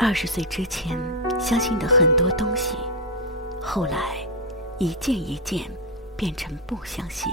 二十岁之前相信的很多东西，后来一件一件变成不相信。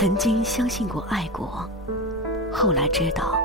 曾经相信过爱国，后来知道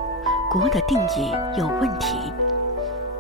国的定义有问题。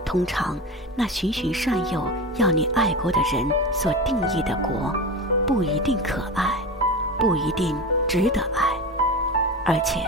通常那循循善诱要你爱国的人所定义的国，不一定可爱，不一定值得爱，而且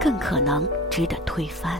更可能值得推翻。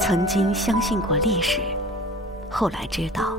曾经相信过历史，后来知道，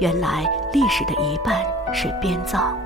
原来历史的一半是编造。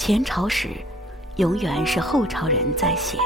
前朝史，永远是后朝人在写；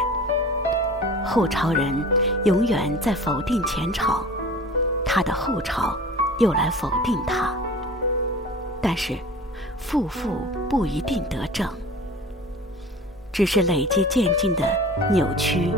后朝人永远在否定前朝，他的后朝又来否定他。但是，负负不一定得正，只是累积渐进的扭曲、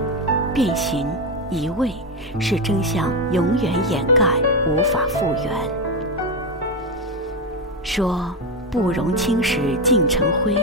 变形。移位，使真相，永远掩盖，无法复原。说不容青史尽成灰，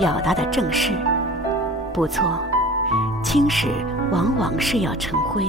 表达的正是不错。青史往往是要成灰，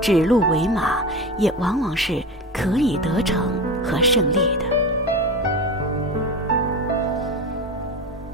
指鹿为马也往往是可以得逞和胜利的。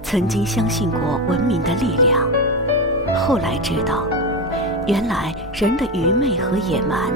曾经相信过文明的力量，后来知道。原来人的愚昧和野蛮，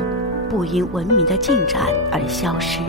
不因文明的进展而消失，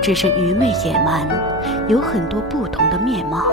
只是愚昧野蛮有很多不同的面貌。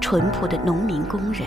淳朴的农民工人，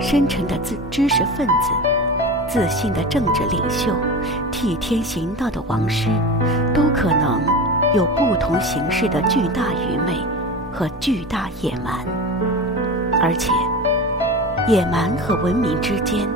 深沉的知知识分子，自信的政治领袖，替天行道的王师，都可能有不同形式的巨大愚昧和巨大野蛮，而且野蛮和文明之间。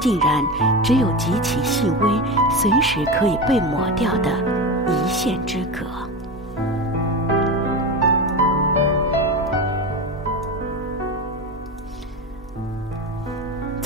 竟然只有极其细微、随时可以被抹掉的一线之隔。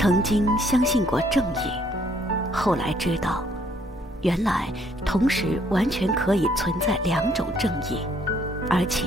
曾经相信过正义，后来知道，原来同时完全可以存在两种正义，而且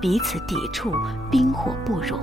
彼此抵触、冰火不容。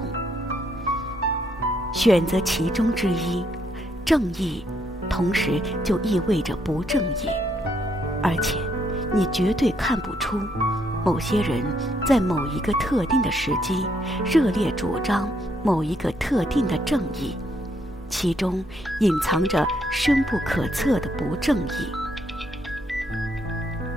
选择其中之一。正义，同时就意味着不正义，而且你绝对看不出某些人在某一个特定的时机热烈主张某一个特定的正义，其中隐藏着深不可测的不正义。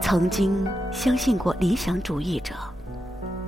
曾经相信过理想主义者，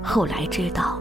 后来知道。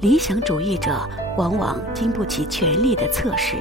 理想主义者往往经不起权力的测试，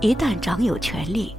一旦掌有权力，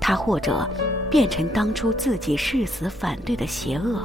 他或者变成当初自己誓死反对的邪恶，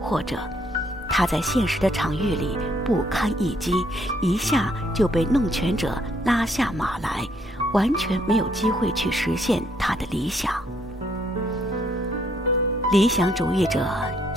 或者他在现实的场域里不堪一击，一下就被弄权者拉下马来，完全没有机会去实现他的理想。理想主义者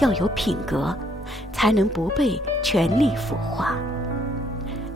要有品格，才能不被权力腐化。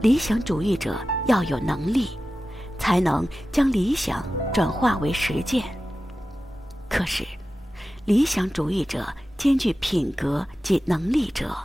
理想主义者要有能力，才能将理想转化为实践。可是，理想主义者兼具品格及能力者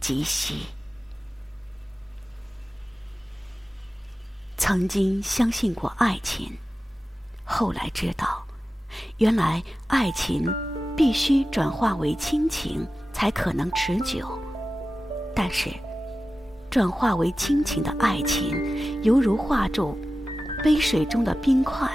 极稀。曾经相信过爱情，后来知道，原来爱情必须转化为亲情才可能持久。但是。转化为亲情的爱情，犹如化住杯水中的冰块，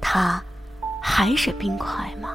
它还是冰块吗？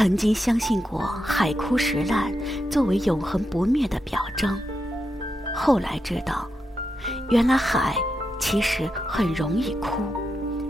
曾经相信过海枯石烂作为永恒不灭的表征，后来知道，原来海其实很容易枯，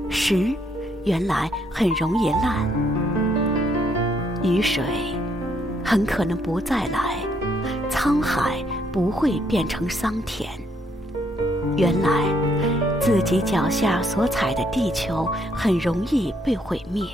石原来很容易烂，雨水。很可能不再来，沧海不会变成桑田。原来自己脚下所踩的地球很容易被毁灭，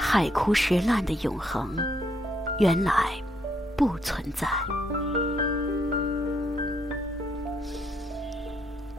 海枯石烂的永恒，原来不存在。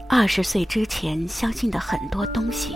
二十岁之前相信的很多东西，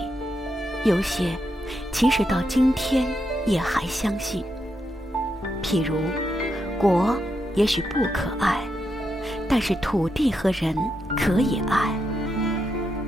有些其实到今天也还相信。譬如，国也许不可爱，但是土地和人可以爱。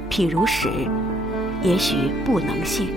譬如史，也许不能信，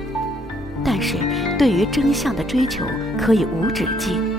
但是对于真相的追求可以无止境。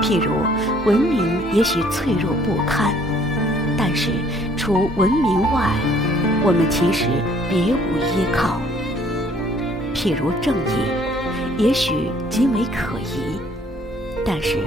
譬如文明也许脆弱不堪。但是，除文明外，我们其实别无依靠。譬如正义，也许极为可疑，但是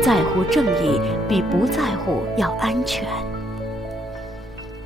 在乎正义比不在乎要安全。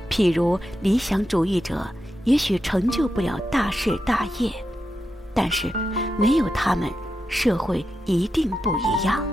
譬如理想主义者，也许成就不了大事大业，但是没有他们，社会一定不一样。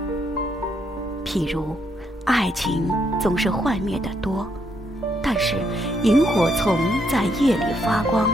譬如。爱情总是幻灭的多，但是萤火虫在夜里发光，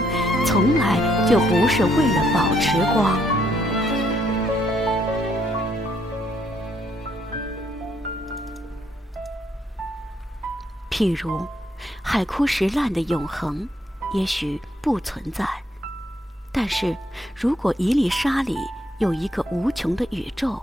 从来就不是为了保持光。譬如，海枯石烂的永恒，也许不存在，但是如果一粒沙里有一个无穷的宇宙，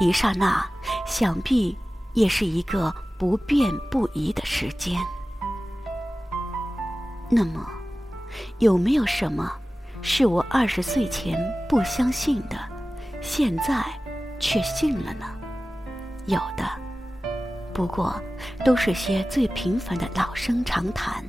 一刹那，想必。也是一个不变不移的时间。那么，有没有什么是我二十岁前不相信的，现在却信了呢？有的，不过都是些最平凡的老生常谈。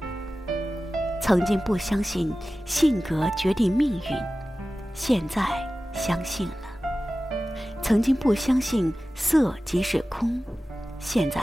曾经不相信性格决定命运，现在相信了。曾经不相信色即是空。现在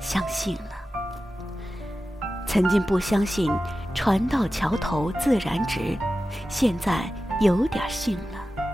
相信了。曾经不相信“船到桥头自然直”，现在有点信了。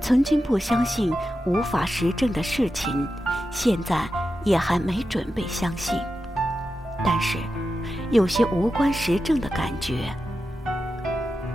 曾经不相信无法实证的事情，现在也还没准备相信。但是，有些无关实证的感觉，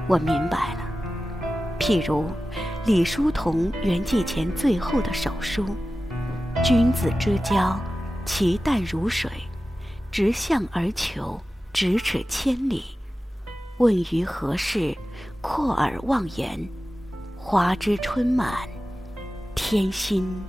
我明白了。譬如李叔同圆寂前最后的手书。君子之交，其淡如水；直向而求，咫尺千里。问于何事？阔而忘言。花枝春满，天心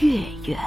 月圆。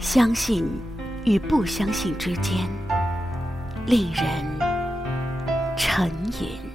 相信与不相信之间，令人沉吟。